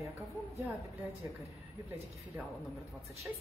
я библиотекарь библиотеки филиала номер 26.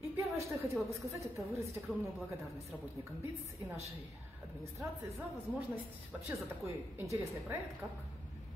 И первое, что я хотела бы сказать, это выразить огромную благодарность работникам БИЦ и нашей администрации за возможность, вообще за такой интересный проект, как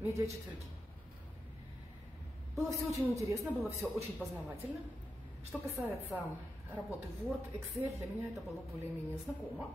медиа-четверги. Было все очень интересно, было все очень познавательно. Что касается работы Word, Excel, для меня это было более-менее знакомо,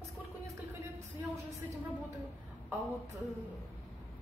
поскольку несколько лет я уже с этим работаю. А вот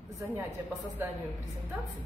э, занятия по созданию презентаций,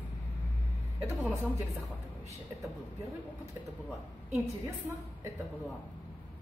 это было на самом деле захватывающе. Это был первый опыт, это было интересно, это было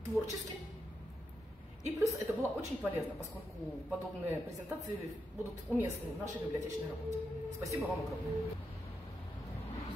творчески. И плюс это было очень полезно, поскольку подобные презентации будут уместны в нашей библиотечной работе. Спасибо вам огромное.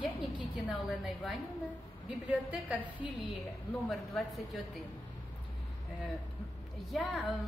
Я Нікітіна Олена Іванівна, бібліотекар філії номер 21. Е, Я е,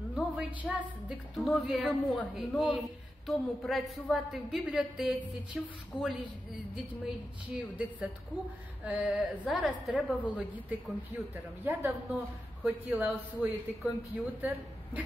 новий час диктує Нові вимоги. нов- тому працювати в бібліотеці, чи в школі з дітьми, чи в дитсадку. е, Зараз треба володіти комп'ютером. Я давно хотіла освоїти комп'ютер,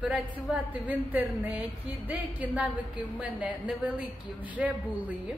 працювати в інтернеті. Деякі навики в мене невеликі вже були,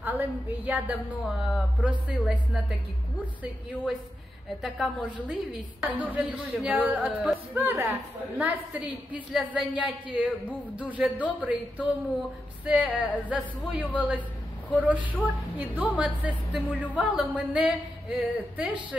але я давно е, просилась на такі курси, і ось така можливість. Дуже дружня е, атмосфера. Настрій після занять е, був дуже добрий, тому все е, засвоювалось. Хорошо, і дома це стимулювало мене е, теж е,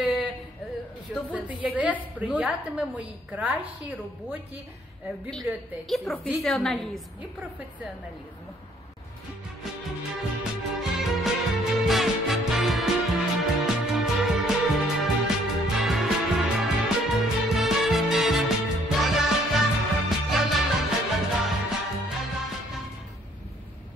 е, здобути це якісь сприятиме моїй кращій роботі е, в бібліотеці. І професіоналізму. І професіоналізму.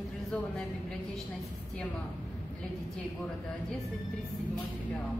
Централизованная библиотечная система для детей города Одессы, 37 филиал.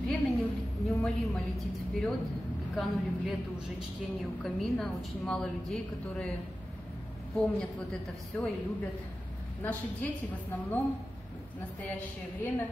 Время неу- неумолимо летит вперед, и канули в лето уже чтение у камина. Очень мало людей, которые помнят вот это все и любят. Наши дети в основном в настоящее время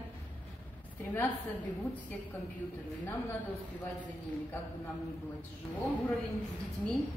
стремятся, бегут все к компьютеру, и нам надо успевать за ними, как бы нам ни было тяжело. Уровень с детьми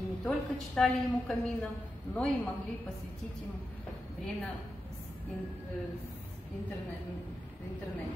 и не только читали ему камина, но и могли посвятить им время с э, в интернете.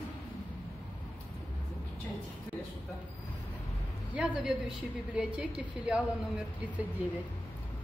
Я заведующий библиотеки филиала номер 39.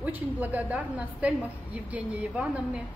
Очень благодарна Стельмах Евгении Ивановне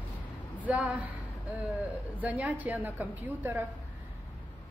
за э, занятия на компьютерах.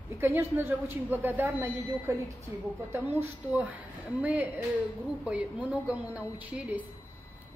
И, конечно же, очень благодарна ее коллективу, потому что мы э, группой многому научились.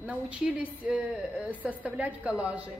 Научились э, э, составлять коллажи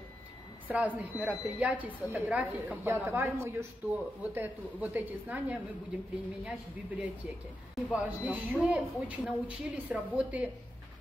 с разных мероприятий, с фотографий. Я думаю, что вот, эту, вот эти знания мы будем применять в библиотеке. Неважно, мы очень научились работе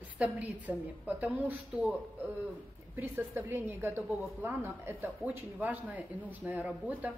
с таблицами, потому что э, при составлении годового плана это очень важная и нужная работа,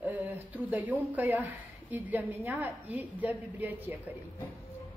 э, трудоемкая и для меня, и для библиотекарей.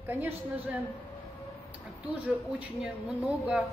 Конечно же, тоже очень много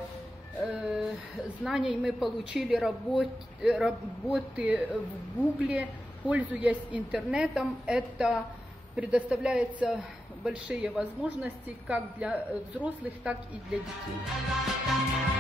э, знаний мы получили работ, э, работы в Гугле, пользуясь интернетом. Это предоставляется большие возможности как для взрослых, так и для детей.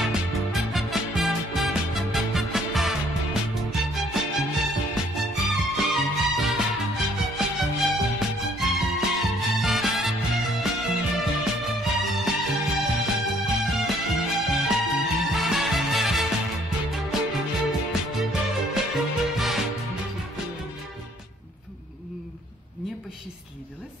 Мне посчастливилось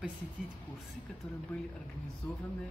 посетить курсы, которые были организованы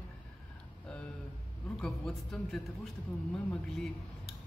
э, руководством для того, чтобы мы могли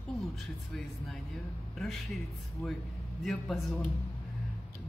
улучшить свои знания, расширить свой диапазон,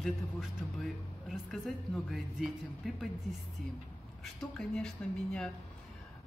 для того, чтобы рассказать многое детям, преподнести. Что, конечно, меня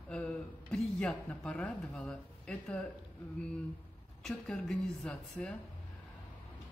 э, приятно порадовало, это м, четкая организация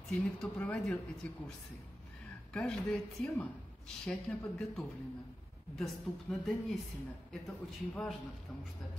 теми, кто проводил эти курсы. Каждая тема тщательно подготовлена, доступно донесена. Это очень важно, потому что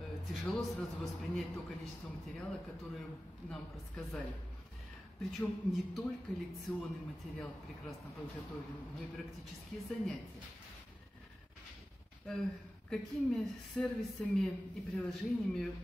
э, тяжело сразу воспринять то количество материала, которое нам рассказали. Причем не только лекционный материал прекрасно подготовлен, но и практические занятия. Э, Какими сервисами и приложениями,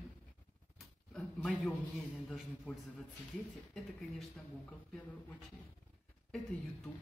э, мое мнение, должны пользоваться дети? Это, конечно, Google в первую очередь. Это YouTube.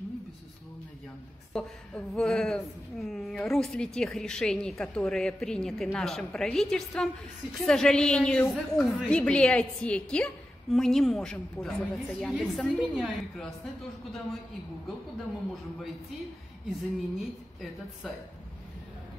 Ну и, безусловно, Яндекс. В м, русле тех решений, которые приняты Да. нашим правительством, к Сейчас сожалению, они у- в библиотеке мы не можем Да, пользоваться есть- Яндексом. Есть заменяем прекрасно, тоже куда мы и Google, куда мы можем войти и заменить этот сайт.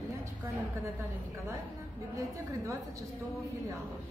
Я Чекаленко Наталья Николаевна, библиотекарь 26-го филиала.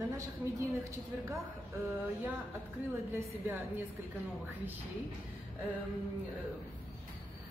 На наших медийных четвергах э, я открыла для себя несколько новых вещей. Эм, э,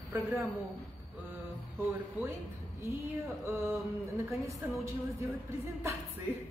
программу э, PowerPoint и эм, наконец-то научилась делать презентации.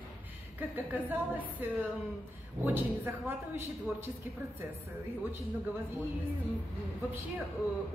Как оказалось, эм, очень захватывающий творческий процесс и очень много возможностей. И вообще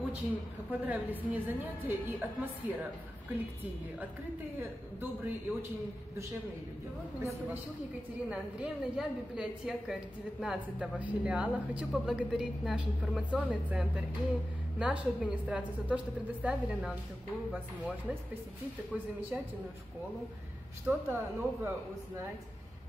очень понравились мне занятия и атмосфера в коллективе. Открытые, добрые и очень душевные люди. Вот меня. Полищук Екатерина Андреевна, я библиотекарь 19-го филиала. Хочу поблагодарить наш информационный центр и нашу администрацию за то, что предоставили нам такую возможность посетить такую замечательную школу, что-то новое узнать,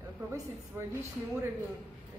э, повысить свой личный уровень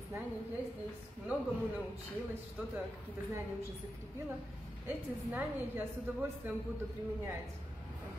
знаний. Я здесь многому научилась, что-то, какие-то знания уже закрепила. Эти знания я с удовольствием буду применять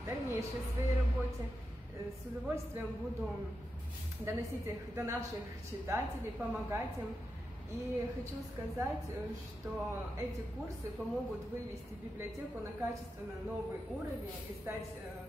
в дальнейшей своей работе. Э, С удовольствием буду доносить их до наших читателей, помогать им. И хочу сказать, э, что эти курсы помогут вывести библиотеку на качественно новый уровень и стать э,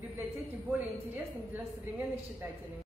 библиотеки более интересной для современных читателей.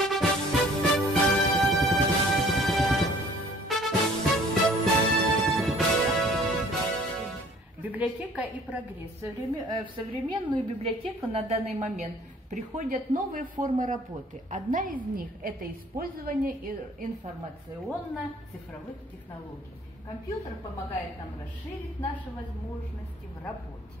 И прогресс. В э, В современную библиотеку на данный момент приходят новые формы работы. Одна из них – это использование информационно-цифровых технологий. Компьютер помогает нам расширить наши возможности в работе.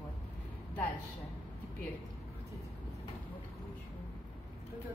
Вот. Дальше. Теперь.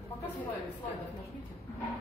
Пока слайдов, слайдов нажмите. А,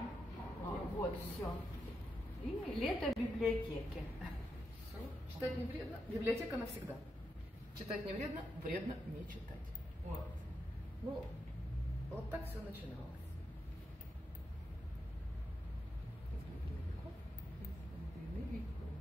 Вот, все. И лето библиотеки. Всё. Читать не вредно. Библиотека навсегда. Читать не вредно, вредно не читать. Вот. Ну, вот так все начиналось.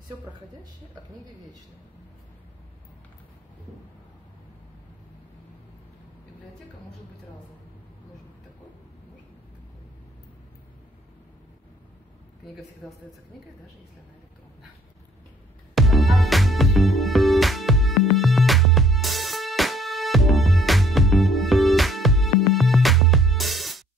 Все проходящее, а книги вечные. Библиотека может быть разной. Может быть такой, может быть такой. Книга всегда остается книгой, даже если она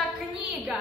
наша книга.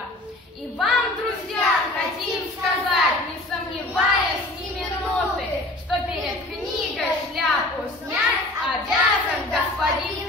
И вам, друзья, хотим сказать, не сомневаясь ни минуты, что перед книгой шляпу снять обязан господин